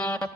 Hola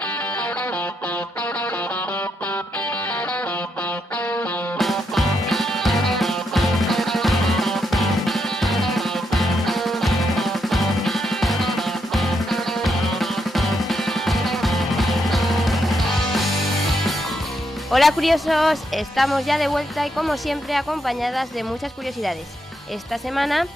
curiosos, estamos ya de vuelta y como siempre acompañadas de muchas curiosidades. Esta semana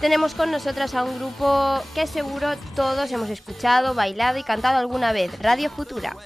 tenemos con nosotras a un grupo que seguro todos hemos escuchado, bailado y cantado alguna vez, Radio Futura.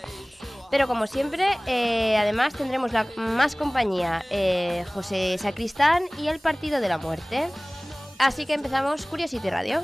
Pero como siempre, eh, además tendremos la más compañía, eh, José Sacristán y el Partido de la Muerte. Así que empezamos Curiosity Radio.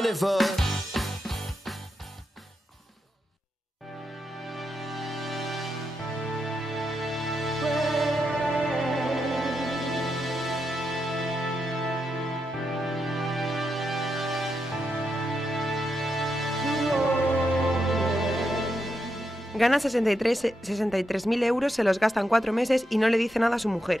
Gana 63 63.000 euros, se los gasta en cuatro meses y no le dice nada a su mujer.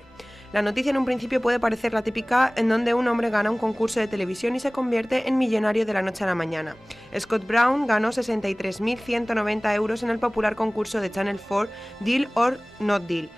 La noticia en un principio puede parecer la típica en donde un hombre gana un concurso de televisión y se convierte en millonario de la noche a la mañana. Scott Brown ganó 63.190 euros en el popular concurso de Channel 4 Deal or Not Deal.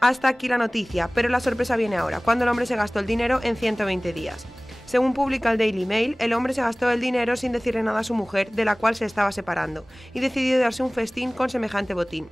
Hasta aquí la noticia, pero la sorpresa viene ahora, cuando el hombre se gastó el dinero en 120 días. Según publica el Daily Mail, el hombre se gastó el dinero sin decirle nada a su mujer, de la cual se estaba separando, y decidió darse un festín con semejante botín.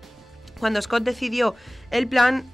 Cuando Scott decidió el plan,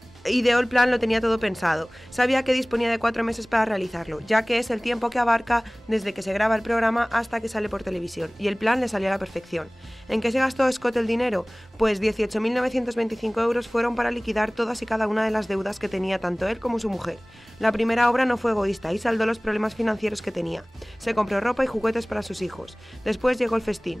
ideó el plan, lo tenía todo pensado. Sabía que disponía de cuatro meses para realizarlo, ya que es el tiempo que abarca desde que se graba el programa hasta que sale por televisión, y el plan le salió a la perfección. ¿En qué se gastó Scott el dinero? Pues 18.925 euros fueron para liquidar todas y cada una de las deudas que tenía tanto él como su mujer. La primera obra no fue egoísta y saldó los problemas financieros que tenía. Se compró ropa y juguetes para sus hijos. Después llegó el festín.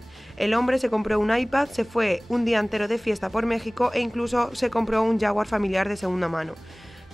El hombre se compró un iPad, se fue un día entero de fiesta por México e incluso se compró un Jaguar familiar de segunda mano.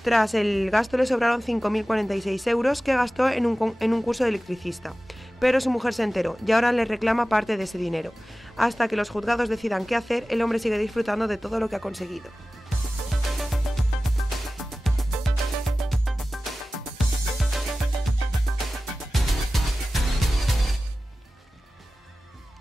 Tras el gasto le sobraron 5.046 euros que gastó en un, en un curso de electricista. Pero su mujer se enteró y ahora le reclama parte de ese dinero. Hasta que los juzgados decidan qué hacer, el hombre sigue disfrutando de todo lo que ha conseguido.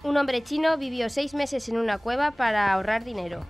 Un hombre chino vivió seis meses en una cueva para ahorrar dinero.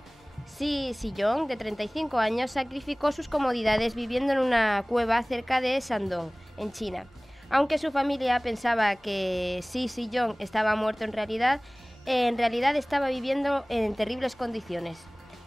Si Sillong, de 35 años, sacrificó sus comodidades viviendo en una cueva cerca de Shandong, en China. Aunque su familia pensaba que Si Sillong estaba muerto en realidad, en realidad estaba viviendo en terribles condiciones.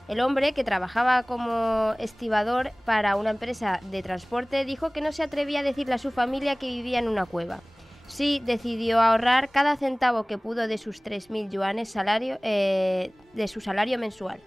El hombre, que trabajaba como estibador para una empresa de transporte, dijo que no se atrevía a decirle a su familia que vivía en una cueva. Sí, decidió ahorrar cada centavo que pudo de sus 3.000 yuanes salario, eh, de su salario mensual.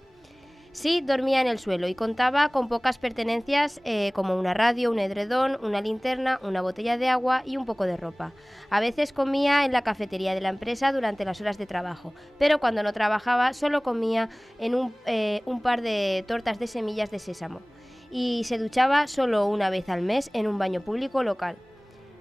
Sí, dormía en el suelo y contaba con pocas pertenencias eh, como una radio, un edredón, una linterna, una botella de agua y un poco de ropa. A veces comía en la cafetería de la empresa durante las horas de trabajo, pero cuando no trabajaba solo comía en un, eh, par de tortas de semillas de sésamo y se duchaba solo una vez al mes en un baño público local.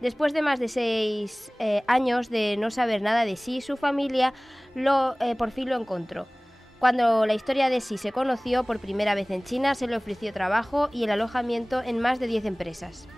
Después de más de seis eh, años de no saber nada de sí, su familia por fin lo encontró. Cuando la historia de sí se conoció por primera vez en China, se le ofreció trabajo y el alojamiento en más de 10 empresas.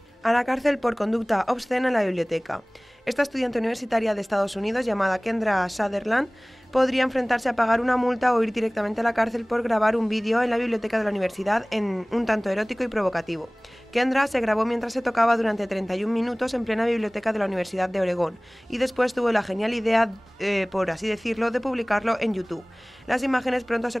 a la cárcel por conducta obscena en la biblioteca. Esta estudiante universitaria de Estados Unidos, llamada Kendra Sutherland, podría enfrentarse a pagar una multa o ir directamente a la cárcel por grabar un vídeo en la biblioteca de la universidad en un tanto erótico y provocativo. Kendra se grabó mientras se tocaba durante 31 minutos en plena biblioteca de la Universidad de Oregón y después tuvo la genial idea, eh, por así decirlo, de publicarlo en YouTube. Las imágenes pronto se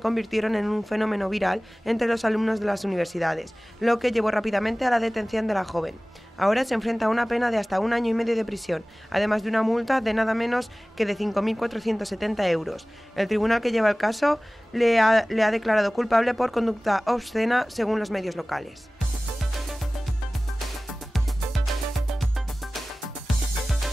convirtieron en un fenómeno viral entre los alumnos de las universidades, lo que llevó rápidamente a la detención de la joven. Ahora se enfrenta a una pena de hasta un año y medio de prisión, además de una multa de nada menos que de 5.470 euros. El tribunal que lleva el caso le ha, declarado culpable por conducta obscena según los medios locales.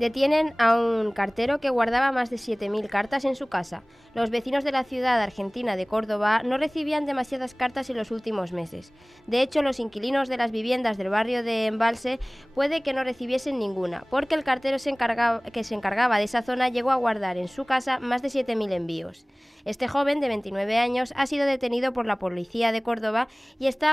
Detienen a un cartero que guardaba más de 7.000 cartas en su casa. Los vecinos de la ciudad argentina de Córdoba no recibían demasiadas cartas en los últimos meses. De hecho, los inquilinos de las viviendas del barrio de Embalse puede que no recibiesen ninguna, porque el cartero que se encargaba de esa zona llegó a guardar en su casa más de 7.000 envíos. Este joven de 29 años ha sido detenido por la policía de Córdoba y está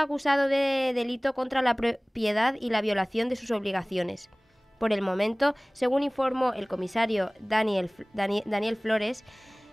acusado de delito contra la propiedad y la violación de sus obligaciones. Por el momento, según informó el comisario Daniel, Daniel Flores,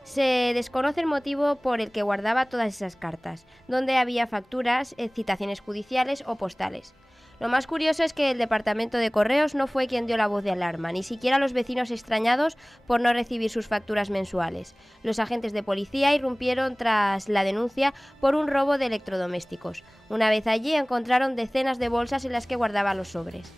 se desconoce el motivo por el que guardaba todas esas cartas, donde había facturas, eh, citaciones judiciales o postales. Lo más curioso es que el departamento de correos no fue quien dio la voz de alarma, ni siquiera los vecinos extrañados por no recibir sus facturas mensuales. Los agentes de policía irrumpieron tras la denuncia por un robo de electrodomésticos. Una vez allí encontraron decenas de bolsas en las que guardaba los sobres.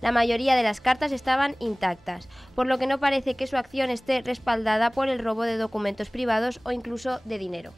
La mayoría de las cartas estaban intactas, por lo que no parece que su acción esté respaldada por el robo de documentos privados o incluso de dinero.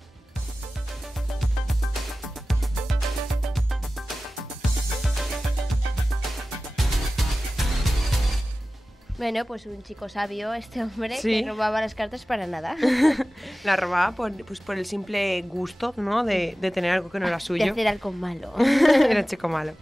Bueno, pues un chico sabio, este hombre, Sí. que robaba las cartas para nada. La robaba por, pues por el simple gusto, ¿no? De, de tener algo que no era de suyo. hacer algo malo. Era chico malo.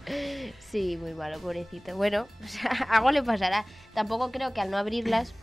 Sí, muy malo, pobrecito. Bueno, o sea, algo le pasará. Tampoco creo que al no abrirlas,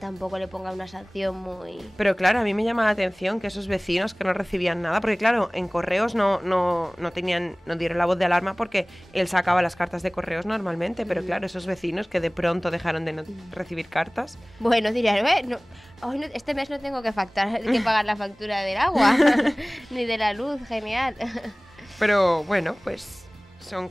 tampoco le ponga una sanción muy... Pero claro, a mí me llama la atención que esos vecinos que no recibían nada, porque claro, en correos no, no, no tenían, no dieron la voz de alarma porque él sacaba las cartas de correos normalmente, pero claro, esos vecinos que de pronto dejaron de no recibir cartas. Bueno, dirían, "Eh, no, hoy no- este mes no tengo que, factar, que pagar la factura del agua, ni de la luz, genial. Pero bueno, pues son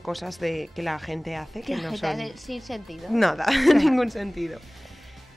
cosas de que la gente hace que Que no son hace sin sentido. nada, ningún sentido.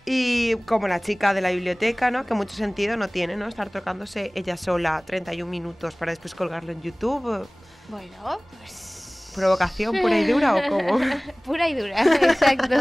Y como la chica de la biblioteca, ¿no? Que mucho sentido no tiene, ¿no? Estar tocándose ella sola 31 minutos para después colgarlo en YouTube. Bueno, pues... ¿Provocación pura y dura o cómo? Pura y dura, exacto.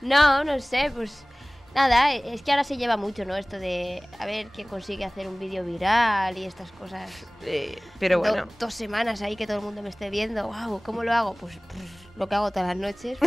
no, no sé, pues nada, es que ahora se lleva mucho, ¿no? Esto de a ver quién consigue hacer un vídeo viral y estas cosas. Eh, pero Do- bueno, dos semanas ahí que todo el mundo me esté viendo. Wow, ¿cómo lo hago? Pues, pues, lo que hago todas las noches.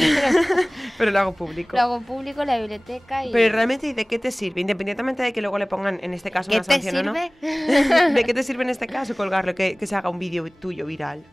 pero lo hago público. lo hago público en la biblioteca y... Pero realmente, ¿y de qué te sirve? Independientemente de que luego le pongan, en este caso, ¿Qué una te sanción o no. sirve? ¿De qué te sirve en este caso colgarlo? Que, que se haga un vídeo tuyo viral.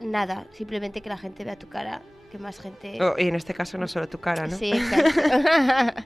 Nada, simplemente que la gente vea tu cara, que más gente... O- y en este caso no solo tu cara, ¿no? Sí, exacto.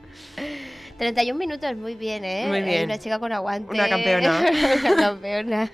31 minutos, muy bien, ¿eh? Muy Hay bien. Una chica con aguante. Una campeona. Una campeona.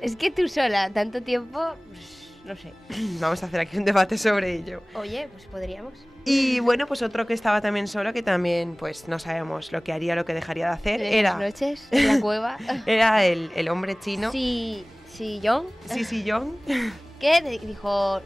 Es que tú sola, tanto tiempo, pues, no sé. Vamos a hacer aquí un debate sobre ello. Oye, pues podríamos. Y bueno, pues otro que estaba también solo, que también pues no sabemos lo que haría, lo que dejaría de hacer, Buenas era, noches, en la cueva. era el, el hombre chino, Sí, sí, John, Sisi Young, que de- dijo,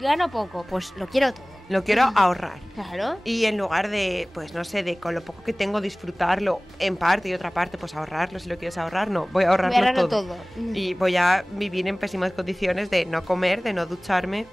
gano poco, pues lo quiero todo. Lo quiero ahorrar. Claro. Y en lugar de, pues no sé, de con lo poco que tengo disfrutarlo en parte y otra parte, pues ahorrarlo, si lo quieres ahorrar, no, voy a ahorrarlo, Voy a ahorrarlo todo. todo. Y voy a vivir en pésimas condiciones de no comer, de no ducharme.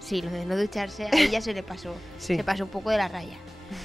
Sí, lo de no ducharse a ella se le pasó. Sí. Se pasó un poco de la raya.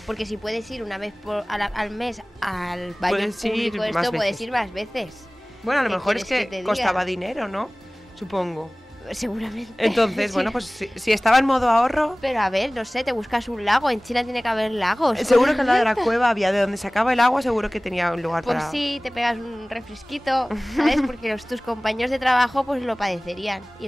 Porque si puedes ir una vez por, a la- al mes al baño Puedes público, esto puedes veces. ir más veces. Bueno, a lo ¿Qué mejor es que, que costaba dinero, ¿no? Supongo. Seguramente. Entonces, Sí. bueno, pues si, si estaba en modo ahorro, Pero a ver, no sé, te buscas un lago. En China tiene que haber lagos. seguro que al lado de la cueva había de donde sacaba el agua, seguro que tenía un lugar Por para... si te pegas un refresquito, ¿sabes? Porque los, tus compañeros de trabajo pues lo padecerían. Y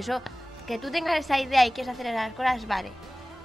eso, que tú tengas esa idea y quieres hacer esas cosas, vale.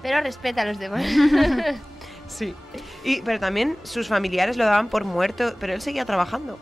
Pero respeta a los demás. Sí. Y, pero también sus familiares lo daban por muerto, pero él seguía trabajando.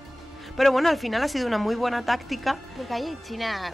Pero bueno, al final ha sido una muy buena táctica. Porque ahí en China,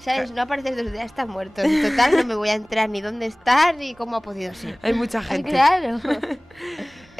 ¿sabes? No apareces dos días, estás muerto. En total no me voy a enterar ni dónde está ni cómo ha podido ser. Hay mucha gente. Claro.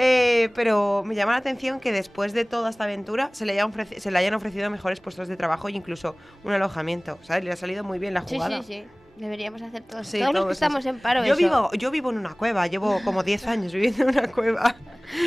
Eh, pero me llama la atención que después de toda esta aventura se le, hayan se le hayan ofrecido mejores puestos de trabajo e incluso un alojamiento. ¿Sabes? Le ha salido muy bien la Sí, jugada. sí, sí. Deberíamos hacer todos. Sí, todos los que todos estamos en paro. yo eso. vivo, yo vivo en una cueva, llevo como 10 años viviendo en una cueva.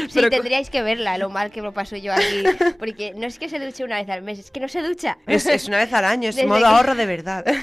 Sí, Pero tendríais que verla, lo mal que me paso yo aquí. Porque no es que se duche una vez al mes, es que no se ducha. es, es una vez al año, es Desde modo que- ahorro de verdad.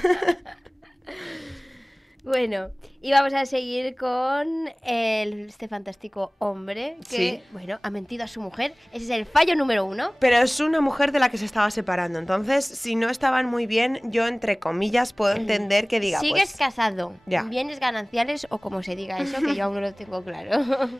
Bueno, y vamos a seguir con el- este fantástico hombre que, Sí. bueno, ha mentido a su mujer. Ese es el fallo número uno. Pero es una mujer de la que se estaba separando. Entonces, si no estaban muy bien, yo entre comillas puedo entender que diga. Sigues pues, casado. ya. Bienes gananciales o como se diga eso, que yo aún no lo tengo claro.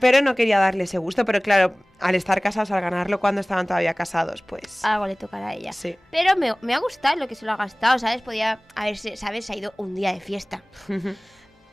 Pero no quería darle ese gusto. Pero claro, al estar casados, al ganarlo cuando estaban todavía casados, pues. Algo le tocará a ella. Sí. Pero me, me ha gustado lo que se lo ha gastado, ¿sabes? Podía haberse, ¿sabes? Se ha ido un día de fiesta.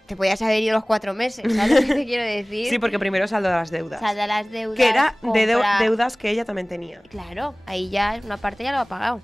Te podías haber ido los cuatro meses, ¿sabes que te quiero decir? Sí, porque primero saldo las deudas. Salda las deudas. que era de deudas que ella también tenía. Claro, ahí ya una parte ya lo ha pagado.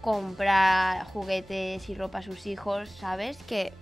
Compra juguetes y ropa a sus hijos, ¿sabes? Que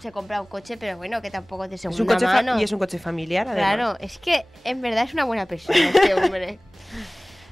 se compra un coche, pero bueno, que tampoco es de Es un segunda coche mano. y es un coche familiar, además. Claro, es que en verdad es una buena persona este hombre.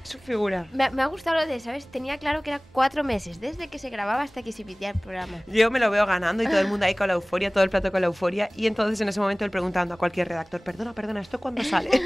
Su figura. me, me ha gustado lo de, ¿sabes? Tenía claro que era cuatro meses, desde que se grababa hasta que se emitía el programa. Yo me lo veo ganando y todo el mundo ahí con la euforia, todo el plato con la euforia. Y entonces en ese momento él preguntando a cualquier redactor, perdona, perdona, ¿esto cuándo sale?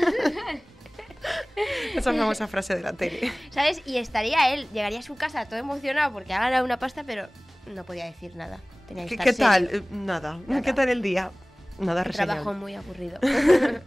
Esa famosa frase de la tele. ¿Sabes? Y estaría él, llegaría a su casa todo emocionado porque ha ganado una pasta, pero no podía decir nada. Tenía que ¿Qué, estar qué tal? Eh, Nada. Nada. ¿Qué tal el día? Nada Trabajo reseñable. muy aburrido.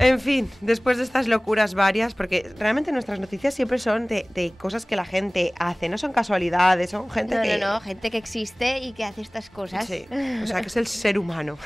En fin, después de estas locuras varias, porque realmente nuestras noticias siempre son de, de cosas que la gente hace, no son casualidades, son gente No, que... no, no, gente que existe y que hace estas cosas. Sí, o sea, que es el ser humano.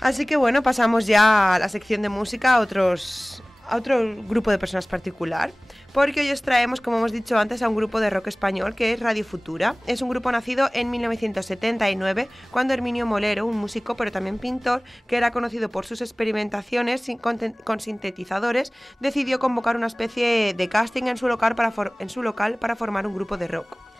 Así que bueno, pasamos ya a la sección de música, a otros a otro grupo de personas particular, porque hoy os traemos, como hemos dicho antes, a un grupo de rock español que es Radio Futura. Es un grupo nacido en 1979, cuando Herminio Molero, un músico pero también pintor, que era conocido por sus experimentaciones con, sintetizadores, decidió convocar una especie de casting en su local para, en su local para formar un grupo de rock.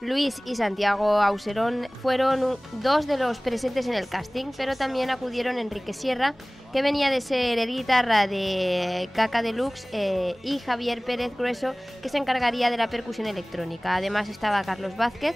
Luis y Santiago Auserón fueron dos de los presentes en el casting, pero también acudieron Enrique Sierra, que venía de ser el guitarra de Caca Deluxe, eh, y Javier Pérez Grueso, que se encargaría de la percusión electrónica. Además estaba Carlos Vázquez,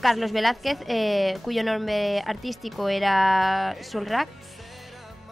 Carlos Velázquez, eh, cuyo nombre artístico era Solrak,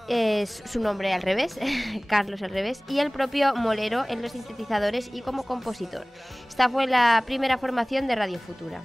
es su nombre al revés, Carlos al revés, y el propio Molero en los sintetizadores y como compositor. Esta fue la primera formación de Radio Futura.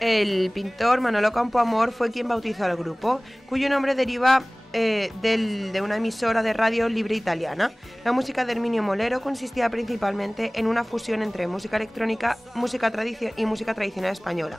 El pintor Manolo Campoamor fue quien bautizó al grupo, cuyo nombre deriva eh, del- de una emisora de radio libre italiana. La música de Herminio Molero consistía principalmente en una fusión entre música electrónica música y música tradicional española.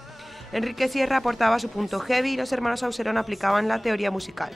Enrique Sierra aportaba su punto heavy y los hermanos Auserón aplicaban la teoría musical.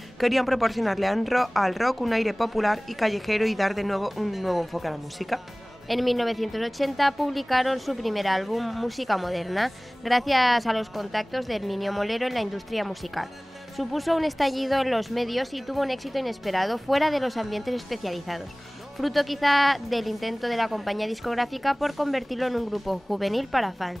Querían proporcionarle al ro- al rock un aire popular y callejero y dar de nuevo un nuevo enfoque a la música. En 1980 publicaron su primer álbum Música Moderna, gracias a los contactos de Herminio Molero en la industria musical. Supuso un estallido en los medios y tuvo un éxito inesperado fuera de los ambientes especializados, fruto quizá del intento de la compañía discográfica por convertirlo en un grupo juvenil para fans.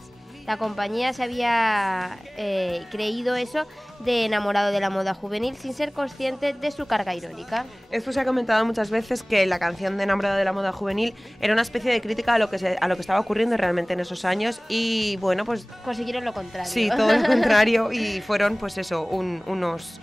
La compañía se había eh, creído eso de enamorado de la moda juvenil sin ser consciente de su carga irónica. Esto se ha comentado muchas veces que la canción de Enamorada de la moda juvenil era una especie de crítica a lo que se- a lo que estaba ocurriendo realmente en esos años y bueno, pues Consiguieron lo contrario. sí, todo lo contrario y fueron pues eso, un- unos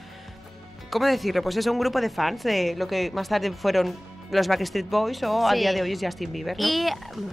¿cómo decirlo? Pues eso, un grupo de fans de lo que más tarde fueron los Backstreet Boys o a día de hoy es Justin Bieber, ¿no? Y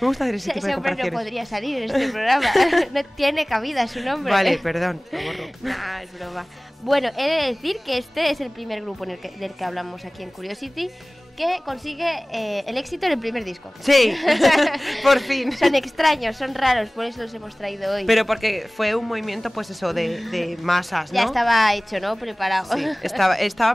Me gusta hacer ese tipo de ese hombre no podría salir en este programa. no tiene cabida su nombre. Vale, perdón, lo borro. Nah, es broma. Bueno, he de decir que este es el primer grupo en el que, del que hablamos aquí en Curiosity que consigue eh, el éxito en el primer disco. Sí, por fin. Son extraños, son raros, por eso los hemos traído hoy. Pero porque fue un movimiento pues eso de, de masas, ¿no? ya estaba hecho, ¿no? Preparado. Sí, estaba, estaba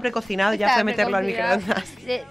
precocinado, ya fue meterlo al microondas.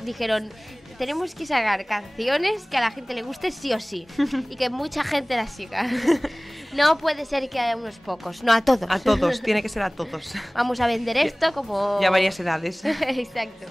Dijeron, tenemos que sacar canciones que a la gente le guste sí o sí. y que mucha gente las siga. no puede ser que haya unos pocos, no a todos. A todos, tiene que ser a todos. Vamos a vender esto como... Y a varias edades. Exacto.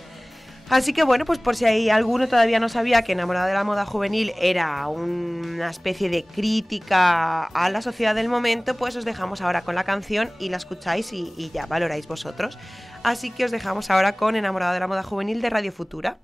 Así que bueno, pues por si hay alguno todavía no sabía que Enamorada de la Moda Juvenil era una especie de crítica a la sociedad del momento, pues os dejamos ahora con la canción y la escucháis y, ya valoráis vosotros. Así que os dejamos ahora con Enamorada de la Moda Juvenil de Radio Futura.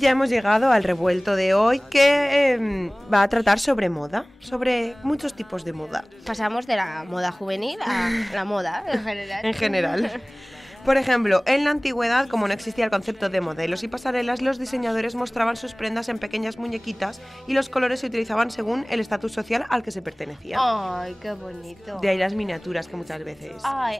Ya hemos llegado al revuelto de hoy que em, va a tratar sobre moda, sobre muchos tipos de moda Pasamos de la moda juvenil a la moda en general. en general. Por ejemplo, en la antigüedad, como no existía el concepto de modelos y pasarelas, los diseñadores mostraban sus prendas en pequeñas muñequitas y los colores se utilizaban según el estatus social al que se pertenecía. Ay, qué bonito. De ahí las miniaturas que muchas veces Ay,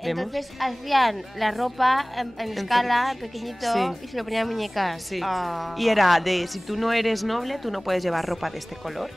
vemos. entonces hacían la ropa en, en escala, pequeñito, Sí. y se lo ponían muñecas. Sí. Ah. Y era de si tú no eres noble, tú no puedes llevar ropa de este color.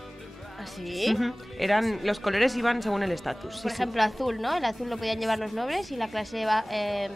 ¿Así? Ujú. Eran los colores iban según el estatus. sí, Por sí. ejemplo, azul, ¿no? El azul lo podían llevar los nobles y la clase eh,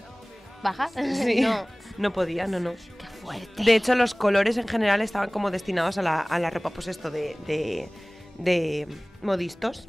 baja. Sí. no. No podía, no, no. Qué fuerte. De hecho, los colores en general estaban como destinados a la, a la ropa, pues esto de, de, de modistos,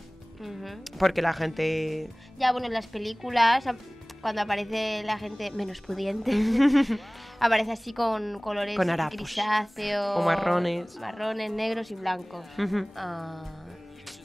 porque la gente... Ya, bueno, en las películas, cuando aparece la gente menos pudiente, aparece así con colores Con grisáceos, O marrones. marrones, negros y blancos. Ah,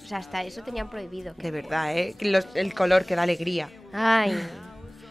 o sea, hasta eso tenían prohibido. De verdad, ¿eh? Los- el color que da alegría. Ay.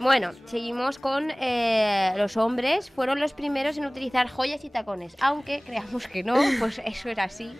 Bueno, seguimos con eh, los hombres. Fueron los primeros en utilizar joyas y tacones. Aunque creamos que no, pues eso era así.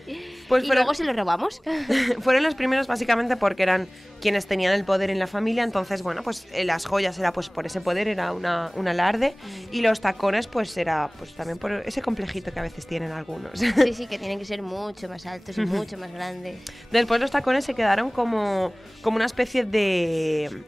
Pues y fueron- luego se los robamos. Fueron los primeros básicamente porque eran quienes tenían el poder en la familia, entonces bueno, pues eh, las joyas era pues por ese poder, era una, un alarde, y los tacones pues era pues también por ese complejito que a veces tienen algunos. Sí, sí, que tienen que ser mucho más altos y mucho más grandes. Después los tacones se quedaron como, como una especie de,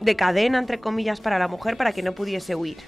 de cadena, entre comillas, para la mujer para que no pudiese huir.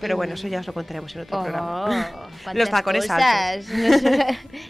Pero bueno, eso ya os lo contaremos en otro Oh, programa. Los tacones cosas nos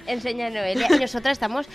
enseña Noelia. Nosotras estamos,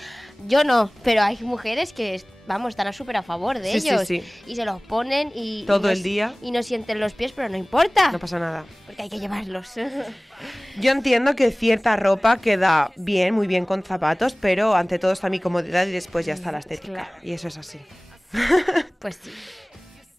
yo no, pero hay mujeres que, vamos, están súper a favor de Sí, sí, ellos. sí. Y se los ponen y... Todo y el día. Y no sienten los pies, pero no importa. No pasa nada. Porque hay que llevarlos. Yo entiendo que cierta ropa queda bien, muy bien con zapatos, pero ante todo está mi comodidad y después ya está la estética. Claro. Y eso es así. Pues sí.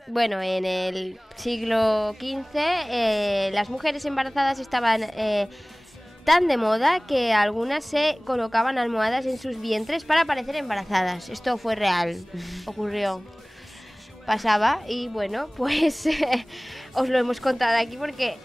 Bueno, en el siglo XV eh, las mujeres embarazadas estaban eh, tan de moda que algunas se colocaban almohadas en sus vientres para parecer embarazadas. Esto fue real, ocurrió. Pasaba y bueno, pues os lo hemos contado aquí porque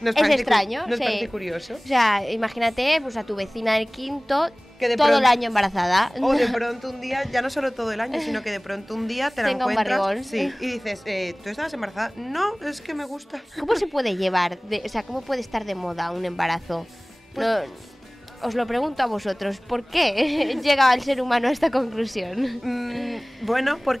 Nos Es extraño, Nos sí. parece curioso. O sea, imagínate pues a tu vecina del quinto Que de todo el año embarazada. O de pronto un día, ya no solo todo el año, sino que de pronto un día te la encuentras. Sí, y dices, eh, ¿tú estabas embarazada? No, es que me gusta. ¿Cómo se puede llevar? de- o sea, ¿cómo puede estar de moda un embarazo? Pues No- os lo pregunto a vosotros, ¿por qué llega el ser humano a esta conclusión? Mm, bueno, ¿por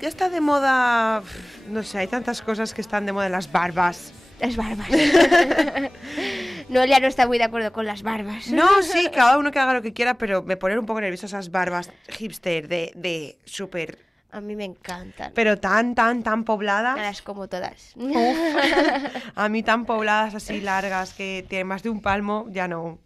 qué está de moda? No sé, hay tantas cosas que están de moda. Las barbas. Las barbas. Noelia no está muy de acuerdo con las barbas. No, sí, cada uno que haga lo que quiera, pero me ponen un poco nerviosa esas barbas hipster de, de súper. A mí me encantan. Pero tan, tan, tan pobladas. Me las como todas. A mí tan pobladas así largas que tienen más de un palmo, ya no.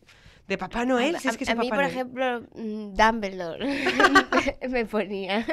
De Papá Noel, a, si es que es a mí, por Noel. ejemplo, mm, Dumbledore me ponía.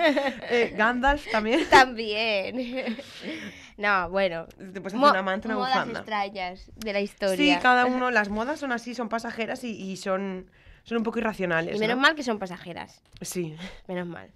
Eh, Gandalf también. También. No, bueno. Te puedes hacer Mo- una una modas bufanda. extrañas de la historia. Sí, cada uno, las modas son así, son pasajeras y, y son, son un poco irracionales. Y menos ¿no? mal que son pasajeras. Sí. Menos mal.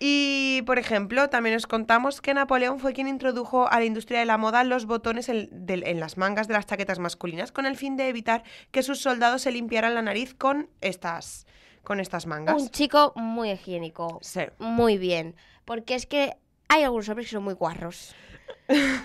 Y, por ejemplo, también os contamos que Napoleón fue quien introdujo a la industria de la moda los botones en las mangas de las chaquetas masculinas con el fin de evitar que sus soldados se limpiaran la nariz con estas, con estas mangas. Un chico muy higiénico. Sí. Muy bien. Porque es que hay algunos hombres que son muy guarros.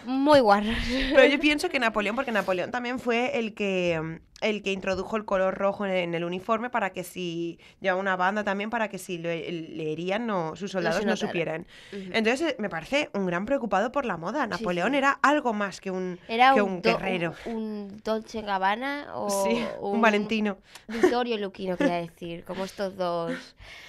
Muy guarros. Pero yo pienso que Napoleón, porque Napoleón también fue el que, el que introdujo el color rojo en, en el uniforme para que si llevaba una banda también para que si le, le herían no, sus soldados no, supieran. Entonces eh, me parece un gran preocupado por la moda. Napoleón sí. era algo más que un, Era que un, un guerrero. Un, un Dolce Gabbana o sí, un, Valentino. Vittorio Luquino, quería decir. Como estos dos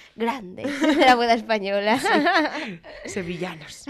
grandes de la moda española. Sevillanos.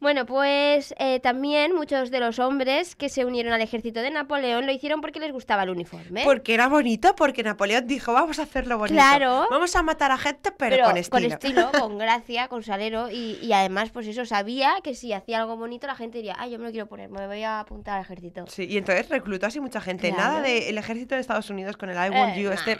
Bueno, pues eh, también muchos de los hombres que se unieron al ejército de Napoleón lo hicieron porque les gustaba el uniforme. Porque era bonito, porque Napoleón dijo, vamos a hacerlo bonito. Claro. Vamos a matar a gente, pero, con estilo. Con estilo, con gracia, con salero. Y, y además, pues eso, sabía que si hacía algo bonito, la gente diría, ay, yo me lo quiero poner, me voy a apuntar al ejército. Sí, y entonces reclutó así mucha gente. Claro. Nada del ejército de Estados Unidos con el I Want Eh, You, nah. este,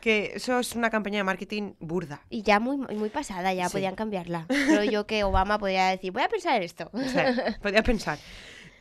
que eso es una campaña de marketing burda. Y ya muy, muy pasada, ya Sí. podían cambiarla. Pero yo que Obama podía decir, voy a pensar esto. Podía pensar.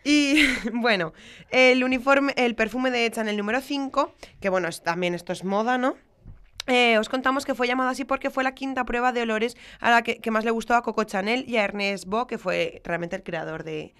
Y bueno, el uniforme, el perfume de Chanel número 5, que bueno, es- también esto es moda, ¿no? Eh, os contamos que fue llamado así porque fue la quinta prueba de olores a la que, que más le gustó a Coco Chanel y a Ernest Bo, que fue realmente el creador de,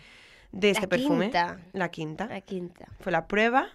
de este perfume. quinta. La quinta. La quinta. Fue la prueba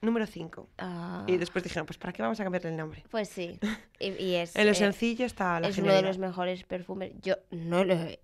número 5. Ah, Y después dijeron, pues ¿para qué vamos a cambiarle el nombre? Pues sí. Y, y es, En lo eh, sencillo está la es uno de los mejores perfumes. Yo no lo he-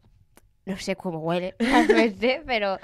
no sé cómo huele realmente, pero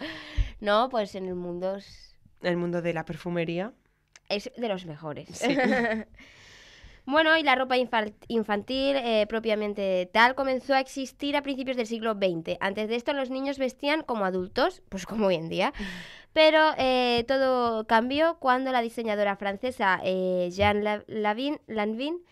no, pues en el mundo es, El mundo de la perfumería. es de los mejores. Sí. Bueno, y la ropa infantil eh, propiamente tal comenzó a existir a principios del siglo XX. Antes de esto los niños vestían como adultos, pues como hoy en día. Pero eh, todo cambió cuando la diseñadora francesa eh, Jeanne La- Lavin- Lanvin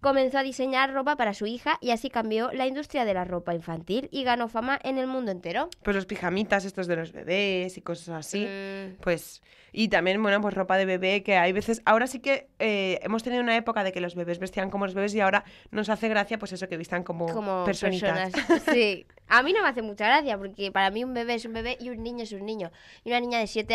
comenzó a diseñar ropa para su hija y así cambió la industria de la ropa infantil y ganó fama en el mundo entero. Pues los pijamitas estos de los bebés y cosas así. Mm, Pues, y también, bueno, pues ropa de bebé, que hay veces, ahora sí que eh, hemos tenido una época de que los bebés vestían como los bebés y ahora nos hace gracia, pues eso, que vistan como, como personitas. personas. Sí. A mí no me hace mucha gracia porque para mí un bebé es un bebé y un niño es un niño. Y una niña de 7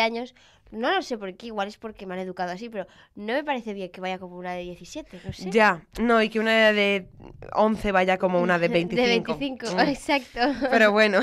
años, no lo sé por qué, igual es porque me han educado así, pero no me parece bien que vaya como una de 17, no sé. Ya, no, y que una de 11 vaya como una de 25. De 25, Mm. exacto. Pero bueno,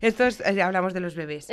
esto es, eh, hablamos de los bebés.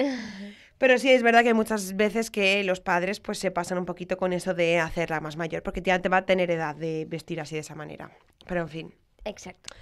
Pero sí, es verdad que hay muchas veces que los padres pues se pasan un poquito con eso de hacerla más mayor, porque ya te va a tener edad de vestir así de esa manera. Pero en fin. Exacto.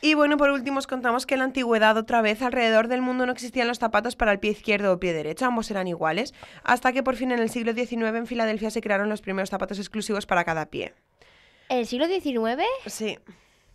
Y bueno, por último os contamos que en la antigüedad otra vez alrededor del mundo no existían los zapatos para el pie izquierdo o pie derecho, ambos eran iguales, hasta que por fin en el siglo XIX en Filadelfia se crearon los primeros zapatos exclusivos para cada pie. ¿En el siglo XIX? Sí.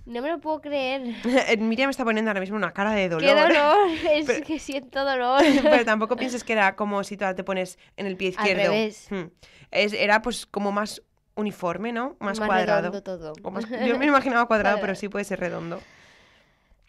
No me lo puedo creer. Miriam me está poniendo ahora mismo una cara de dolor. ¡Qué dolor! Es Pero- que siento dolor. Pero tampoco pienses que era como si tú te pones en el pie Al izquierdo. revés. Hmm. Es- era pues como más uniforme, ¿no? Más, Más cuadrado. todo. O más- yo me imaginaba cuadrado, pero sí puede ser redondo.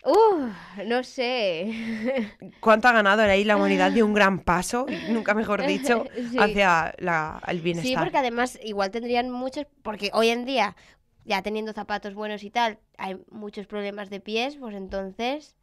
Uf, no sé. ¿Cuánto ha ganado ahí la humanidad de un gran paso, nunca mejor dicho, Sí. hacia la- el bienestar? Sí, porque además igual tendrían muchos, porque hoy en día, ya teniendo zapatos buenos y tal, hay muchos problemas de pies, pues entonces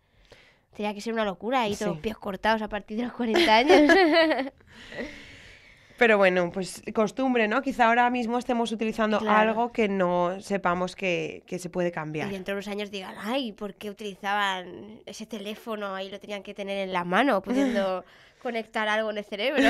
tendría que ser una locura y todos Sí. los pies cortados a partir de los 40 años. Pero bueno, pues costumbre, ¿no? Quizá ahora mismo estemos utilizando Claro. algo que no sepamos que, que se puede y cambiar. dentro de unos años digan, ay, ¿por qué utilizaban ese teléfono? Ahí lo tenían que tener en la mano, pudiendo conectar algo en el cerebro.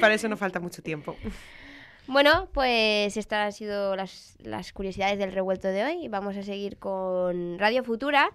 Para eso no falta mucho tiempo. Bueno, pues estas han sido las, las curiosidades del revuelto de hoy. Vamos a seguir con Radio Futura,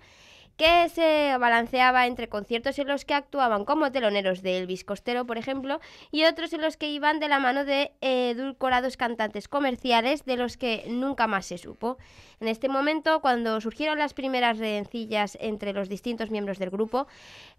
que se balanceaba entre conciertos en los que actuaban como teloneros de Elvis Costello, por ejemplo, y otros en los que iban de la mano de edulcorados cantantes comerciales de los que nunca más se supo. En este momento, cuando surgieron las primeras rencillas entre los distintos miembros del grupo,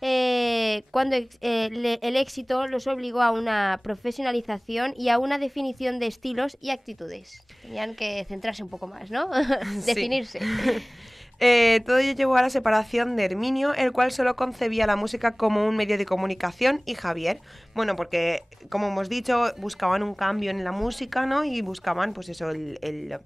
eh, cuando eh, le- el éxito los obligó a una profesionalización y a una definición de estilos y actitudes. Tenían que centrarse un poco más, ¿no? Definirse. Eh, todo ello llevó a la separación de Herminio, el cual solo concebía la música como un medio de comunicación, y Javier. Bueno, porque, como hemos dicho, buscaban un cambio en la música, ¿no? Y buscaban, pues eso, el, el-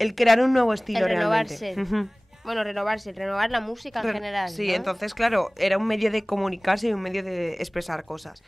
el crear un nuevo estilo El realmente. renovarse. Bueno, renovarse, renovar la música en Re- general. Sí, ¿no? entonces, claro, era un medio de comunicarse y un medio de expresar cosas.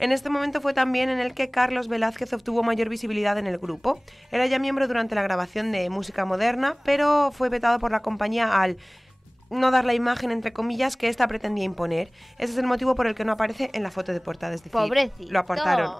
En este momento fue también en el que Carlos Velázquez obtuvo mayor visibilidad en el grupo. Era ya miembro durante la grabación de música moderna, pero fue vetado por la compañía al no dar la imagen, entre comillas, que ésta pretendía imponer. Ese es el motivo por el que no aparece en la foto de portada. Es decir, Pobrecito. lo apartaron.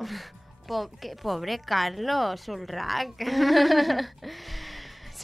Po- qué pobre Carlos Ulrac. Qué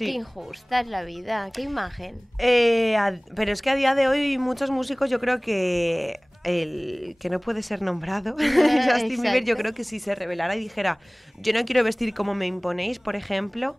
Sí. injusta es la vida. Qué imagen. Eh, a- pero es que a día de hoy muchos músicos yo creo que el que no puede ser nombrado, Justin Bieber, yo creo que si se revelara y dijera, yo no quiero vestir como me imponéis, por ejemplo,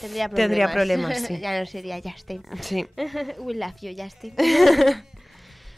Tendría problemas. Tendría problemas, sí. ya no sería Justin. sí. We love you, Justin.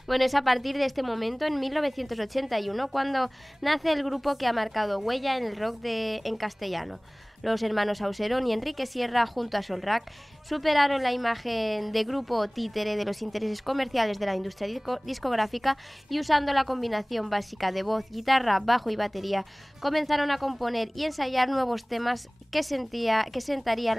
bueno, es a partir de este momento, en 1981, cuando nace el grupo que ha marcado huella en el rock de, en castellano. Los hermanos Auserón y Enrique Sierra, junto a Solrac, superaron la imagen de grupo títere de los intereses comerciales de la industria disco- discográfica y usando la combinación básica de voz, guitarra, bajo y batería, comenzaron a componer y ensayar nuevos temas que, sentía, que sentarían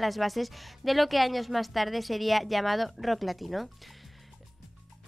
las bases de lo que años más tarde sería llamado rock latino.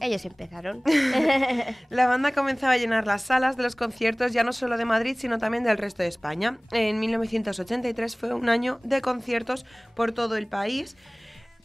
Ellos empezaron. La banda comenzaba a llenar las salas de los conciertos ya no solo de Madrid, sino también del resto de España. En 1983 fue un año de conciertos por todo el país,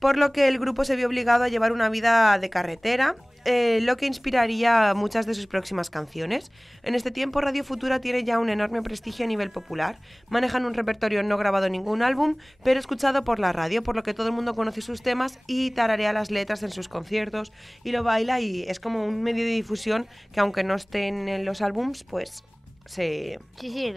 por lo que el grupo se vio obligado a llevar una vida de carretera, eh, lo que inspiraría muchas de sus próximas canciones. En este tiempo Radio Futura tiene ya un enorme prestigio a nivel popular. Manejan un repertorio no grabado en ningún álbum, pero escuchado por la radio, por lo que todo el mundo conoce sus temas y tararea las letras en sus conciertos y lo baila y es como un medio de difusión que aunque no estén en los álbums, pues se... Sí, sí,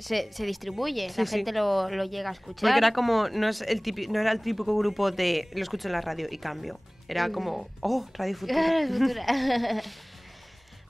se, se distribuye, Sí, la sí. gente lo, lo llega a escuchar. Porque era como, no, es el típico, no era el típico grupo de lo escucho en la radio y cambio. Era como, oh, Radio Futura. Futura.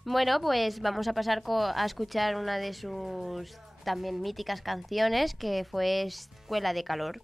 bueno, pues vamos a pasar a escuchar una de sus también míticas canciones, que fue Escuela de Calor.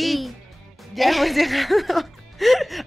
Y ya hemos llegado.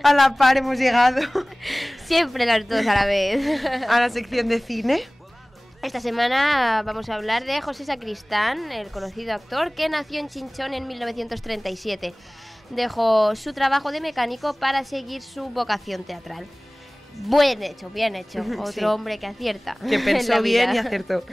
A la par hemos llegado Siempre las dos a la vez. a la sección de cine. Esta semana vamos a hablar de José Sacristán, el conocido actor que nació en Chinchón en 1937. Dejó su trabajo de mecánico para seguir su vocación teatral. Buen hecho, bien hecho. Otro Sí. hombre que acierta. Que en pensó bien y acertó.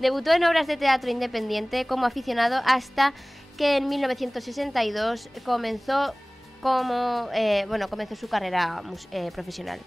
Debutó en obras de teatro independiente como aficionado hasta que en 1962 comenzó como eh, bueno comenzó su carrera eh, profesional.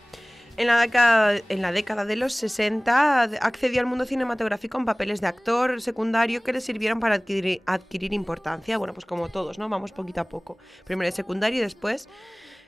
En la, década, en la década de los 60 accedió al mundo cinematográfico en papeles de actor secundario que le sirvieron para adquirir, adquirir importancia. Bueno, pues como todos, ¿no? Vamos poquito a poco. Primero el secundario y después,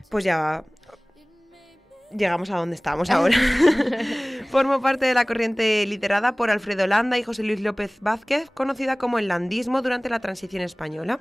pues ya llegamos a donde estamos ahora. Formó parte de la corriente liderada por Alfredo Landa y José Luis López Vázquez, conocida como el landismo durante la transición española.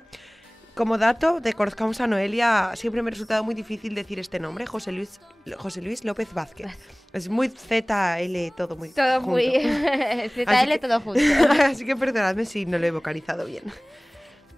Como dato, de conozcamos a Noelia, siempre me ha resultado muy difícil decir este nombre, José Luis, José Luis López Vázquez. Es muy ZL, todo muy Todo junto. muy ZL que- todo junto. Así que perdonadme si no lo he vocalizado bien.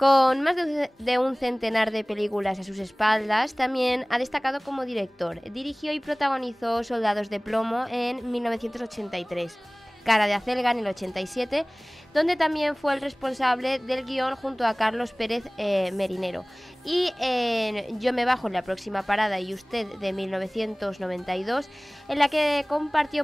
Con más de un- centenar de películas a sus espaldas, también ha destacado como director. Dirigió y protagonizó Soldados de Plomo en 1983, Cara de Acelga en el 87, donde también fue el responsable del guion junto a Carlos Pérez eh, Merinero. Y en Yo me bajo en la próxima parada y usted de 1992, en la que compartió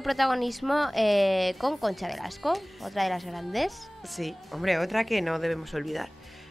protagonismo eh, con Concha Velasco, otra de las grandes. Sí, hombre, otra que no debemos olvidar.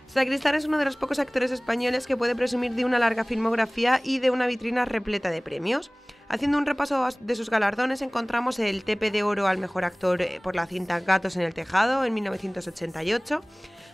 Sacristán es uno de los pocos actores españoles que puede presumir de una larga filmografía y de una vitrina repleta de premios. Haciendo un repaso as- de sus galardones encontramos el TP de Oro al Mejor Actor eh, por la cinta Gatos en el Tejado en 1988,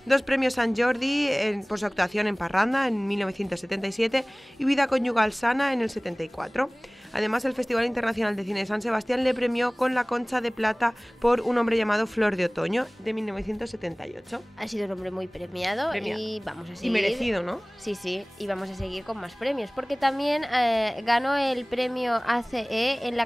dos premios San Jordi por su actuación en Parranda en 1977 y Vida Conyugal Sana en el 74. Además, el Festival Internacional de Cine de San Sebastián le premió con la Concha de Plata por Un hombre llamado Flor de Otoño de 1978. Ha sido un hombre muy premiado, Premiado. y vamos a seguir. Y merecido, ¿no? Sí, sí, y vamos a seguir con más premios, porque también eh, ganó el premio ACE en la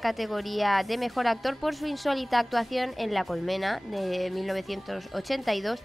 categoría de mejor actor por su insólita actuación en La Colmena de 1982.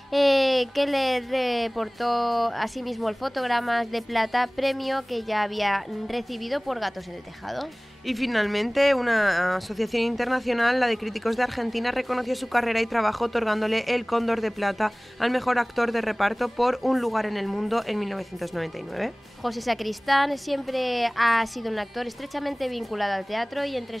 Eh, que le reportó asimismo el Fotogramas de Plata, premio que ya había recibido por Gatos en el Tejado. Y finalmente, una asociación internacional, la de críticos de Argentina, reconoció su carrera y trabajo otorgándole el Cóndor de Plata al mejor actor de reparto por Un lugar en el mundo en 1999. José Sacristán siempre ha sido un actor estrechamente vinculado al teatro y entre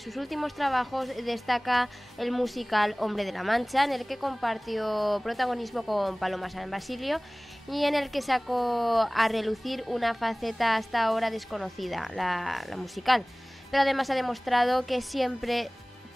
sus últimos trabajos destaca el musical Hombre de la Mancha, en el que compartió protagonismo con Paloma San Basilio y en el que sacó a relucir una faceta hasta ahora desconocida, la, musical. Pero además ha demostrado que siempre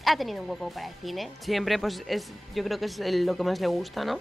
ha tenido un hueco para el cine. Siempre, pues, es, yo creo que es el- lo que más le gusta, ¿no?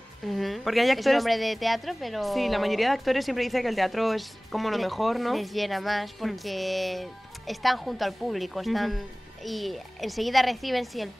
Porque hay Es un actores- hombre de teatro, pero... Sí, la mayoría de actores siempre dice que el teatro es como lo le- mejor, ¿no? Mm. Les llena más porque están junto al público, están y enseguida reciben si el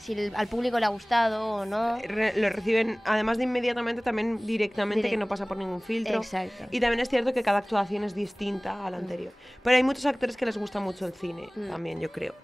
si el- al público le ha gustado o no. Re- lo reciben, además de inmediatamente, también directamente, Direct- que no pasa por ningún filtro. Exacto. Y también es cierto que cada actuación es distinta a la anterior. Pero hay muchos actores que les gusta mucho el cine, Mm. también, yo creo.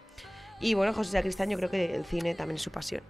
Y bueno, José Sacristán, yo creo que el cine también es su pasión.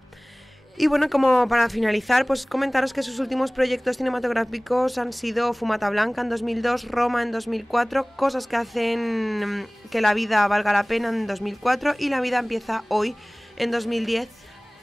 Y bueno, como para finalizar, pues comentaros que sus últimos proyectos cinematográficos han sido Fumata Blanca en 2002, Roma en 2004, Cosas que hacen mm, que la vida valga la pena en 2004 y La vida empieza hoy en 2010.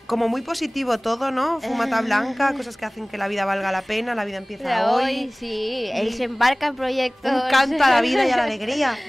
Como muy positivo todo, ¿no? Fumata Blanca, cosas que hacen que la vida valga la pena, la vida empieza Pero hoy. hoy sí, él se embarca en proyectos. Un canto a la vida y a la alegría.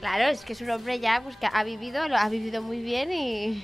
Claro, es que es un hombre ya pues que ha vivido, lo ha vivido muy bien y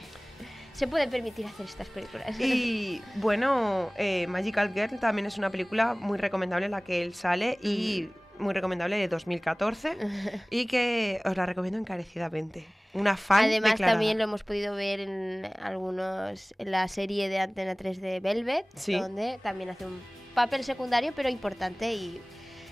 se puede permitir hacer estas películas. Y bueno, eh, Magical Girl también es una película muy recomendable en la que él sale y muy recomendable de 2014 y que os la recomiendo encarecidamente. Una fan Además declarada. también lo hemos podido ver en algunos en la serie de Antena 3 de Velvet, Sí. donde también hace un papel secundario pero importante y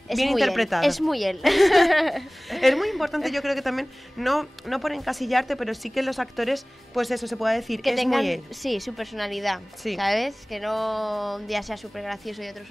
es Bien interpretada. es muy él. Es muy importante, yo creo que también, no, no por encasillarte, pero sí que los actores, pues eso se puede decir, que es tengan muy él. sí, su personalidad, Sí. ¿sabes? Que no un día sea súper gracioso y otros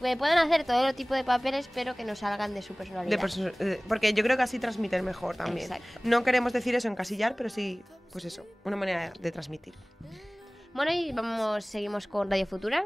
que puedan hacer todo tipo de papeles, pero que no salgan de su personalidad. De perso- eh, porque yo creo que así transmiten mejor también. Exacto. No queremos decir eso encasillar, pero sí, pues eso, una manera de transmitir. Bueno, y vamos, seguimos con Radio Futura.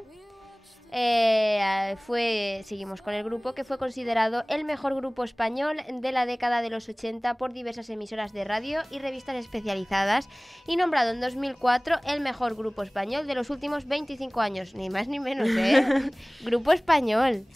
Eh, fue, seguimos con el grupo que fue considerado el mejor grupo español de la década de los 80 por diversas emisoras de radio y revistas especializadas y nombrado en 2004 el mejor grupo español de los últimos 25 años, ni más ni menos, ¿eh? grupo español,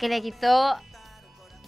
que le quitó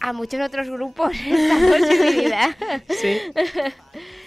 a muchos otros grupos esta posibilidad. Sí.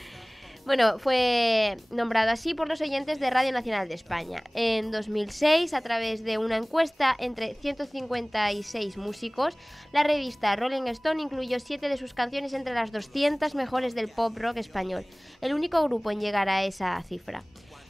Bueno, fue nombrado así por los oyentes de Radio Nacional de España. En 2006, a través de una encuesta entre 156 músicos, la revista Rolling Stone incluyó siete de sus canciones entre las 200 mejores del pop rock español, el único grupo en llegar a esa cifra.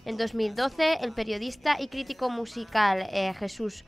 En 2012, el periodista y crítico musical eh, Jesús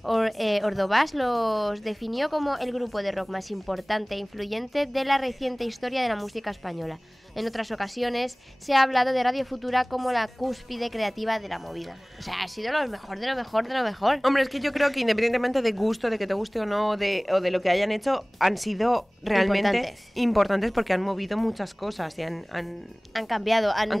Or- eh, Ordovás los definió como el grupo de rock más importante e influyente de la reciente historia de la música española. En otras ocasiones se ha hablado de Radio Futura como la cúspide creativa de la movida. O sea, ha sido lo mejor de lo mejor de lo mejor. Hombre, es que yo creo que independientemente de gusto, de que te guste o no, de, o de lo que hayan hecho, han sido realmente Importantes. importantes, porque han movido muchas cosas y han, han, Han cambiado, han, han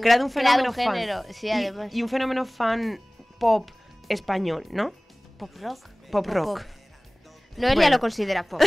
creado un fenómeno fan. género. Sí, Y- además. y un fenómeno fan pop español, ¿no? pop rock. Pop rock. Noelia Bueno. lo considera pop.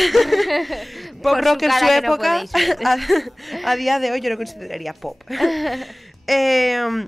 Pop rock su en su no época, a, a día de hoy yo lo consideraría pop. Eh,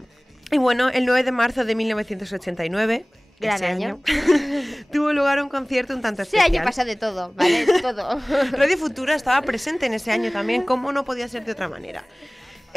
y bueno, el 9 de marzo de 1989, Gran ese año. tuvo lugar un concierto un tanto Ese especial. año pasa de todo, ¿vale? Todo. Radio Futura estaba presente en ese año también, como no podía ser de otra manera.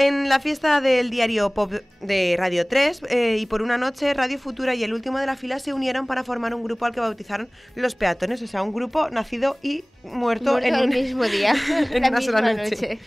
En la fiesta del diario Pop de Radio 3 eh, y por una noche Radio Futura y el último de la fila se unieron para formar un grupo al que bautizaron Los Peatones, o sea, un grupo nacido y muerto, Muerto en el un- mismo día, en la una sola noche.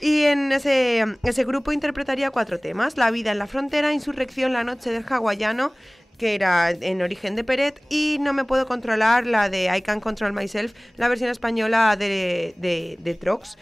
Y en ese, ese grupo interpretaría cuatro temas: La vida en la frontera, Insurrección, La noche del hawaiano, que era en origen de Peret, y No me puedo controlar, la de I Can Control Myself, la versión española de, de, de Trox.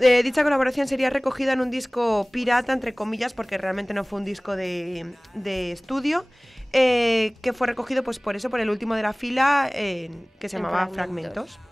Eh, dicha colaboración sería recogida en un disco pirata, entre comillas, porque realmente no fue un disco de, de estudio, eh, que fue recogido pues por eso, por el último de la fila, eh, que se En llamaba Fragmentos. Fragmentos.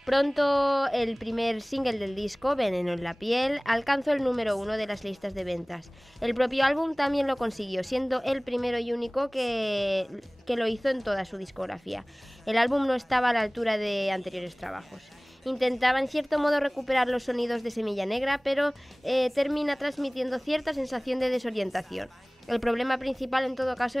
Pronto el primer single del disco, Veneno en la piel, alcanzó el número uno de las listas de ventas. El propio álbum también lo consiguió, siendo el primero y único que, que lo hizo en toda su discografía. El álbum no estaba a la altura de anteriores trabajos. Intentaba en cierto modo recuperar los sonidos de Semilla Negra, pero eh, termina transmitiendo cierta sensación de desorientación. El problema principal en todo caso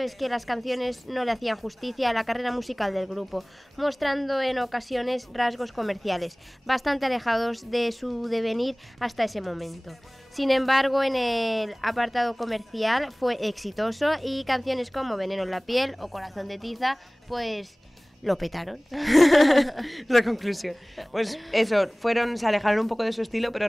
es que las canciones no le hacían justicia a la carrera musical del grupo, mostrando en ocasiones rasgos comerciales, bastante alejados de su devenir hasta ese momento. Sin embargo, en el apartado comercial fue exitoso y canciones como Veneno en la piel o Corazón de tiza, pues lo petaron. La conclusión. Pues eso, fueron, se alejaron un poco de su estilo, pero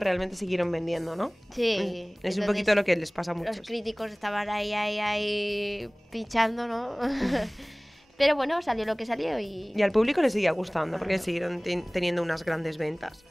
realmente siguieron vendiendo, ¿no? Sí. Es un poquito lo que les pasa a los muchos. críticos estaban ahí, ahí, ahí pinchando, ¿no? Pero bueno, salió lo que salió y... Y al público le sigue gustando, porque siguieron ten- teniendo unas grandes ventas.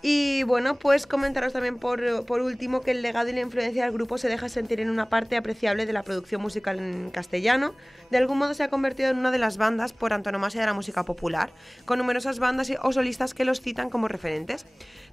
Y bueno, pues comentaros también por, por último que el legado y la influencia del grupo se deja sentir en una parte apreciable de la producción musical en castellano. De algún modo se ha convertido en una de las bandas por antonomasia de la música popular, con numerosas bandas o solistas que los citan como referentes,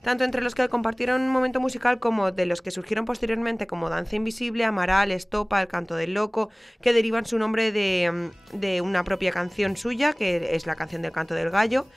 tanto entre los que compartieron un momento musical como de los que surgieron posteriormente como Danza Invisible, Amaral, Estopa, El Canto del Loco, que derivan su nombre de, de una propia canción suya, que es la canción del Canto del Gallo.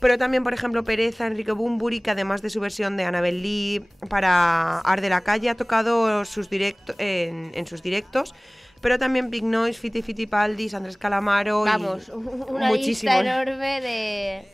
Pero también, por ejemplo, Pereza, Enrique Bumburi, que además de su versión de Annabel Lee para Ar de la Calle, ha tocado sus directo, en, en sus directos. Pero también Big Noise, Fiti Fiti Paldis, Andrés Calamaro. y Vamos, una muchísimo. lista enorme de,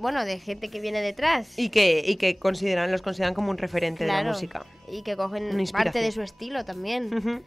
Bueno, de gente que viene detrás. Y que, y que consideran, los consideran como un referente de la música. Y que cogen parte de su estilo también. Ujú.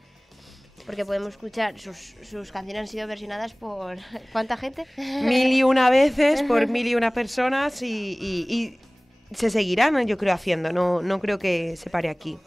Porque podemos escuchar, sus, sus canciones han sido versionadas por... ¿Cuánta gente? mil y una veces por mil y una personas y, y- y se seguirán, yo creo, haciendo. No, no creo que se pare aquí.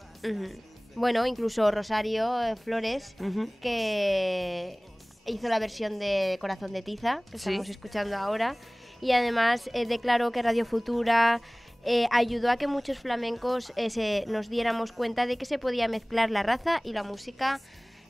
Bueno, incluso Rosario eh, Flores, que hizo la versión de Corazón de Tiza, que Sí. estamos escuchando ahora, y además eh, declaró que Radio Futura eh, ayudó a que muchos flamencos eh, se, nos diéramos cuenta de que se podía mezclar la raza y la música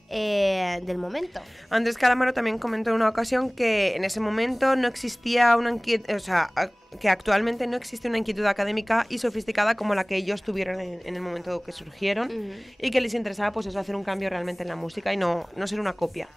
eh, del momento. Andrés Calamaro también comentó en una ocasión que en ese momento no existía una inquietud, o sea, que actualmente no existe una inquietud académica y sofisticada como la que ellos tuvieron en, en el momento que surgieron y que les interesaba pues eso, hacer un cambio realmente en la música y no, no ser una copia.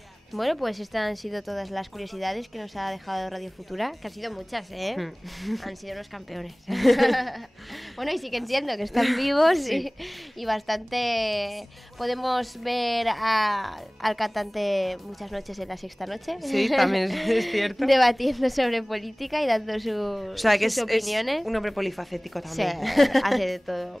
Bueno, pues estas han sido todas las curiosidades que nos ha dejado Radio Futura, que han sido muchas, ¿eh? Hmm. han sido los campeones. bueno, y siguen siendo, que están vivos y, y bastante... Podemos ver a- al cantante muchas noches en la sexta noche. Sí, también es, es cierto. Debatiendo sobre política y dando su- O sea, que es, sus es opiniones. un hombre polifacético Sí, también. hace de todo.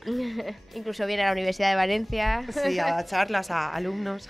Incluso viene a la Universidad de Valencia. Sí, a charlas, a alumnos.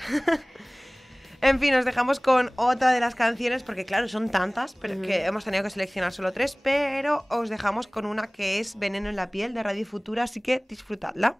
En fin, os dejamos con otra de las canciones, porque claro, son tantas, pero que hemos tenido que seleccionar solo tres, pero os dejamos con una que es Veneno en la piel de Radio Futura, así que disfrutadla.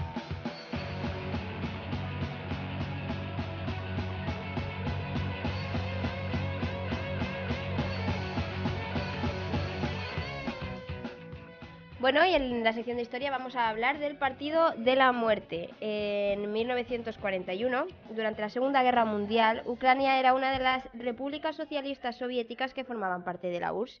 Bueno, y en la sección de historia vamos a hablar del Partido de la Muerte. En 1941, durante la Segunda Guerra Mundial, Ucrania era una de las repúblicas socialistas soviéticas que formaban parte de la URSS.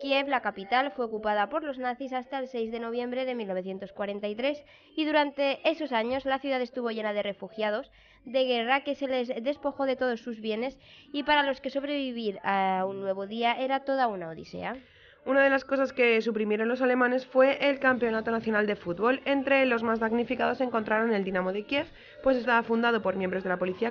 Kiev, la capital, fue ocupada por los nazis hasta el 6 de noviembre de 1943 y durante esos años la ciudad estuvo llena de refugiados de guerra que se les despojó de todos sus bienes y para los que sobrevivir a un nuevo día era toda una odisea. Una de las cosas que suprimieron los alemanes fue el Campeonato Nacional de Fútbol. Entre los más damnificados se encontraron el Dinamo de Kiev, pues estaba fundado por miembros de la policía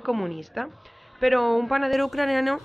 comunista. Pero un panadero ucraniano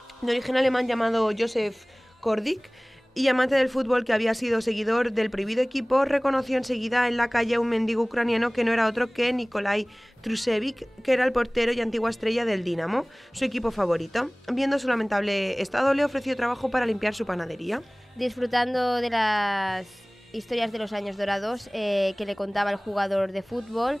de origen alemán llamado Josef Kordik y amante del fútbol que había sido seguidor del prohibido equipo, reconoció enseguida en la calle a un mendigo ucraniano que no era otro que Nikolai Trusevic, que era el portero y antigua estrella del Dinamo, su equipo favorito. Viendo su lamentable estado, le ofreció trabajo para limpiar su panadería. Disfrutando de las historias de los años dorados eh, que le contaba el jugador de fútbol,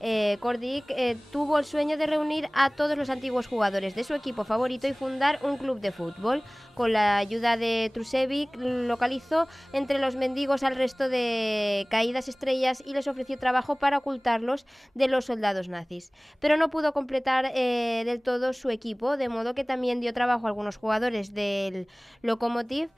eh, eh, tuvo el sueño de reunir a todos los antiguos jugadores de su equipo favorito y fundar un club de fútbol. Con la ayuda de Trusevic localizó entre los mendigos al resto de caídas estrellas y les ofreció trabajo para ocultarlos de los soldados nazis. Pero no pudo completar eh, del todo su equipo, de modo que también dio trabajo a algunos jugadores del Lokomotiv.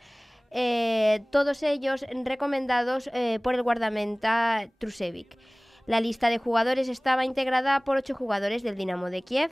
Eh, todos ellos recomendados eh, por el guardamenta Trusevic. La lista de jugadores estaba integrada por ocho jugadores del Dinamo de Kiev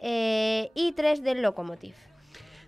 eh, y tres del Lokomotiv.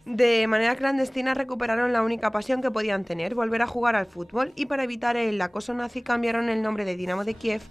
De manera clandestina recuperaron la única pasión que podían tener, volver a jugar al fútbol, y para evitar el acoso nazi cambiaron el nombre de Dinamo de Kiev.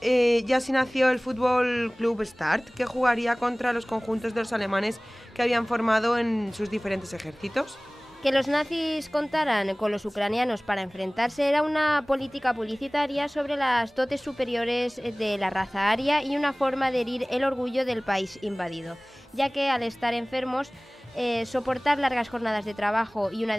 Eh, y así nació el Fútbol Club Start, que jugaría contra los conjuntos de los alemanes que habían formado en sus diferentes ejércitos. Que los nazis contaran con los ucranianos para enfrentarse era una política publicitaria sobre las dotes superiores de la raza aria y una forma de herir el orgullo del país invadido, ya que al estar enfermos, eh, soportar largas jornadas de trabajo y una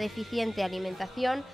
deficiente alimentación,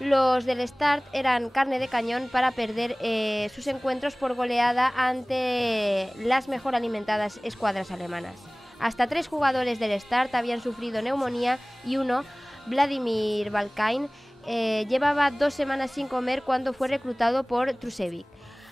los del Start eran carne de cañón para perder eh, sus encuentros por goleada ante las mejor alimentadas escuadras alemanas. Hasta tres jugadores del Start habían sufrido neumonía y uno, Vladimir Balkain, eh, llevaba dos semanas sin comer cuando fue reclutado por Trusevic.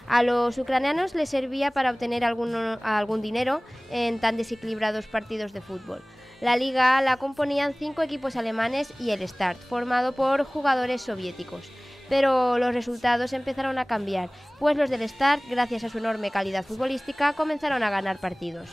A los ucranianos les servía para obtener algún, algún dinero en tan desequilibrados partidos de fútbol. La liga la componían cinco equipos alemanes y el Start, formado por jugadores soviéticos. Pero los resultados empezaron a cambiar, pues los del Start, gracias a su enorme calidad futbolística, comenzaron a ganar partidos.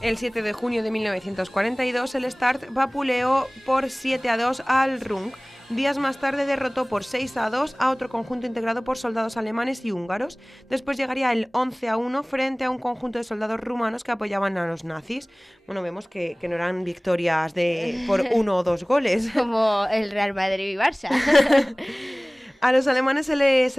El 7 de junio de 1942, el Start vapuleó por 7 a 2 al Rung. Días más tarde derrotó por 6 a 2 a otro conjunto integrado por soldados alemanes y húngaros. Después llegaría el 11 a 1 frente a un conjunto de soldados rumanos que apoyaban a los nazis. Bueno, vemos que, que no eran victorias de por uno o dos goles. Como el Real Madrid y Barça. A los alemanes se les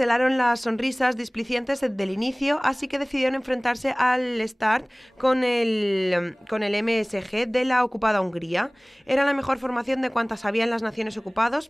helaron las sonrisas displicientes desde el inicio, así que decidieron enfrentarse al Start con el, con el MSG de la ocupada Hungría. Era la mejor formación de cuantas había en las naciones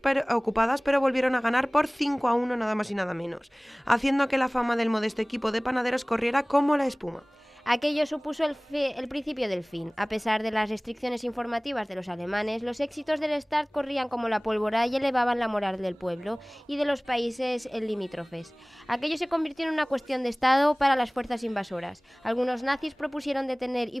pero, ocupadas, pero volvieron a ganar por 5 a 1 nada más y nada menos, haciendo que la fama del modesto equipo de panaderos corriera como la espuma. Aquello supuso el, principio del fin. A pesar de las restricciones informativas de los alemanes, los éxitos del Start corrían como la pólvora y elevaban la moral del pueblo y de los países limítrofes. Aquello se convirtió en una cuestión de Estado para las fuerzas invasoras. Algunos nazis propusieron detener y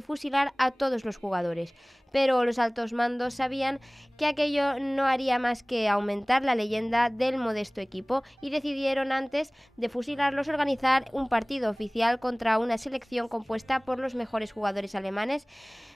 fusilar a todos los jugadores, pero los altos mandos sabían que aquello no haría más que aumentar la leyenda del modesto equipo y decidieron antes de fusilarlos organizar un partido oficial contra una selección compuesta por los mejores jugadores alemanes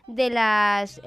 de las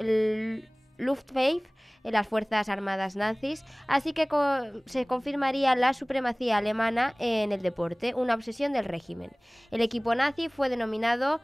Luftwaffe, eh, las Fuerzas Armadas nazis, así que co- se confirmaría la supremacía alemana en el deporte, una obsesión del régimen. El equipo nazi fue denominado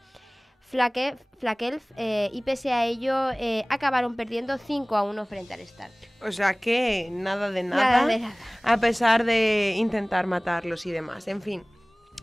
Flake- Flakelf eh, y pese a ello eh, acabaron perdiendo 5 a 1 frente al Start. O sea que nada de nada, Nada de nada. a pesar de intentar matarlos y demás. En fin,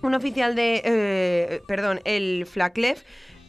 un oficial de, eh, perdón, el Flaklev,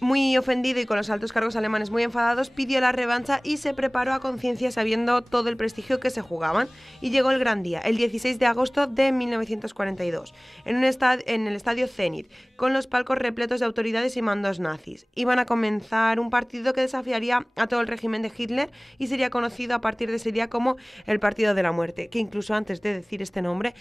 muy ofendido y con los altos cargos alemanes muy enfadados, pidió la revancha y se preparó a conciencia sabiendo todo el prestigio que se jugaban. Y llegó el gran día, el 16 de agosto de 1942, en, un en el estadio Zenit, con los palcos repletos de autoridades y mandos nazis. Iban a comenzar un partido que desafiaría a todo el régimen de Hitler y sería conocido a partir de ese día como el Partido de la Muerte, que incluso antes de decir este nombre,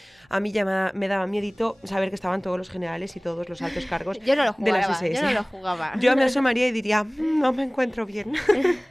a mí ya me, da- me daba miedito saber que estaban todos los generales y todos los altos cargos Yo no lo de las SS. yo no lo jugaba. Yo me asomaría y diría, "Mm, no me encuentro bien.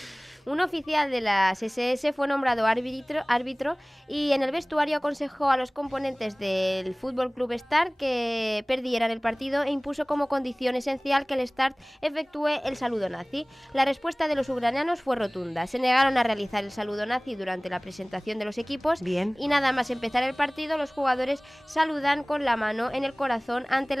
Un oficial de las SS fue nombrado árbitro, árbitro y en el vestuario aconsejó a los componentes del Fútbol Club Start que perdieran el partido e impuso como condición esencial que el Start efectúe el saludo nazi. La respuesta de los ucranianos fue rotunda. Se negaron a realizar el saludo nazi durante la presentación de los equipos Bien. y nada más empezar el partido los jugadores saludan con la mano en el corazón ante el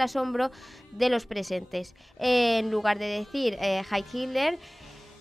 asombro de los presentes. En lugar de decir eh, Hitler,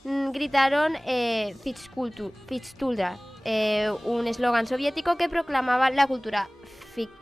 gritaron eh, eh, un eslogan soviético que proclamaba la cultura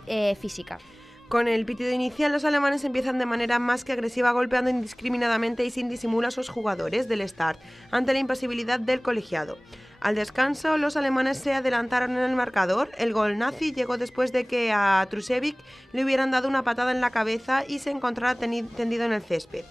eh, física. Con el pitido inicial, los alemanes empiezan de manera más que agresiva golpeando indiscriminadamente y sin disimulo a sus jugadores del Start ante la impasibilidad del colegiado. Al descanso, los alemanes se adelantaron en el marcador. El gol nazi llegó después de que a Trusevic le hubieran dado una patada en la cabeza y se encontrara tendido en el césped.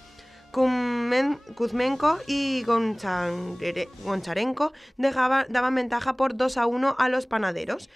Kuzmenko y Gonchare- Goncharenko daban ventaja por 2 a 1 a los panaderos.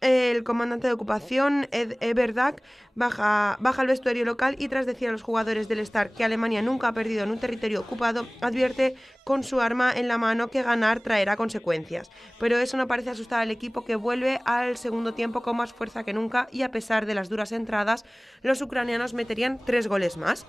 El comandante de ocupación, Ed Eberdag, baja, baja al vestuario local y tras decir a los jugadores del Star que Alemania nunca ha perdido en un territorio ocupado, advierte con su arma en la mano que ganar traerá consecuencias. Pero eso no parece asustar al equipo que vuelve al segundo tiempo con más fuerza que nunca y a pesar de las duras entradas, los ucranianos meterían tres goles más.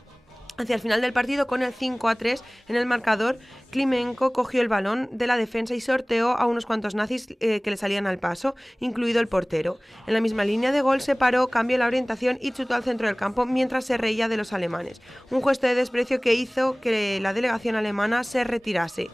Hacia el final del partido, con el 5 a 3 en el marcador, Klimenko cogió el balón de la defensa y sorteó a unos cuantos nazis eh, que le salían al paso, incluido el portero. En la misma línea de gol se paró, cambió la orientación y chutó al centro del campo mientras se reía de los alemanes. Un gesto de desprecio que hizo que la delegación alemana se retirase.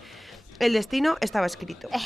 El destino estaba escrito.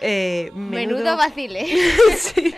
Eh, Menudo vacile. sí,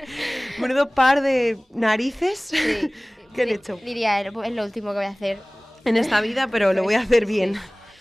menudo par de narices Sí. que Di- hecho Diría, es lo último que voy a hacer. en esta vida, pero lo voy a hacer bien.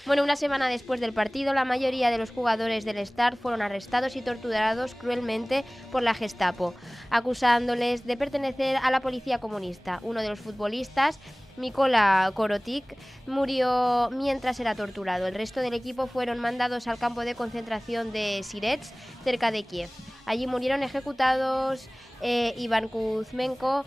Bueno, una semana después del partido, la mayoría de los jugadores del Start fueron arrestados y torturados cruelmente por la Gestapo, acusándoles de pertenecer a la policía comunista. Uno de los futbolistas, Mikola Korotik, murió mientras era torturado. El resto del equipo fueron mandados al campo de concentración de Sirets, cerca de Kiev. Allí murieron ejecutados eh, Iván Kuzmenko,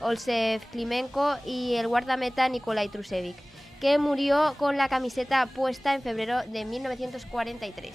Olsef Klimenko y el guardameta Nikolai Trusevic que murió con la camiseta puesta en febrero de 1943.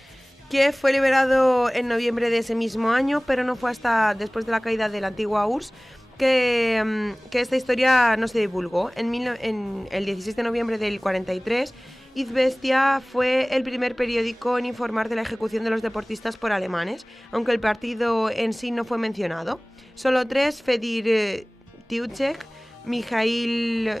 Kiev fue liberado en noviembre de ese mismo año, pero no fue hasta después de la caída de la antigua URSS que, mm, que esta historia no se divulgó. En el 16 de noviembre del 43, Izvestia fue el primer periódico en informar de la ejecución de los deportistas por alemanes, aunque el partido en sí no fue mencionado. Solo tres, Fedir eh, Tiuchek, Mikhail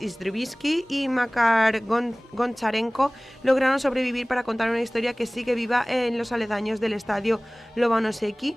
Istrubisky y Makar Gon- Goncharenko lograron sobrevivir para contar una historia que sigue viva en los aledaños del estadio Lobanoseki,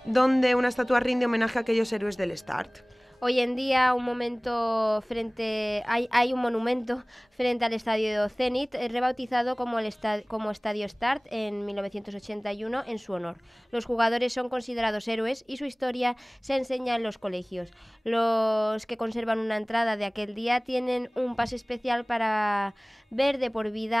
donde una estatua rinde homenaje a aquellos héroes del Start. Hoy en día un momento frente hay, hay un monumento frente al estadio Zenit eh, rebautizado como el esta- como Estadio Start en 1981 en su honor. Los jugadores son considerados héroes y su historia se enseña en los colegios. Los que conservan una entrada de aquel día tienen un pase especial para ver de por vida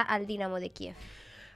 al Dinamo de Kiev.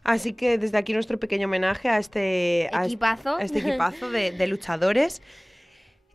Así que desde aquí nuestro pequeño homenaje a este a a este equipazo de, de luchadores.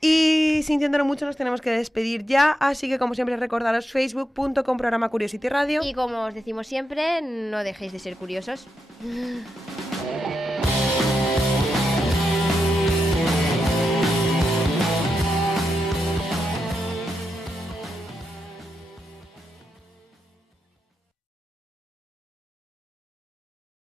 Y sintiéndolo mucho nos tenemos que despedir ya, así que como siempre recordaros facebook.com programa Curiosity Radio. Y como os decimos siempre, no dejéis de ser curiosos.